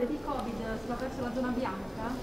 parte di Covid si va verso la zona bianca?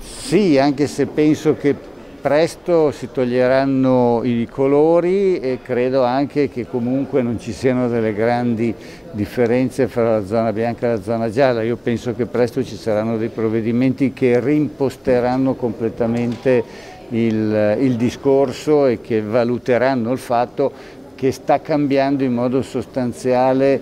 Sì, anche se penso che presto si toglieranno i colori e credo anche che comunque non ci siano delle grandi differenze fra la zona bianca e la zona gialla. Io penso che presto ci saranno dei provvedimenti che rimposteranno completamente il, il discorso e che valuteranno il fatto che sta cambiando in modo sostanziale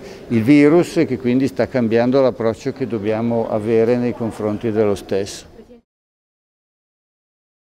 il virus e che quindi sta cambiando l'approccio che dobbiamo avere nei confronti dello stesso.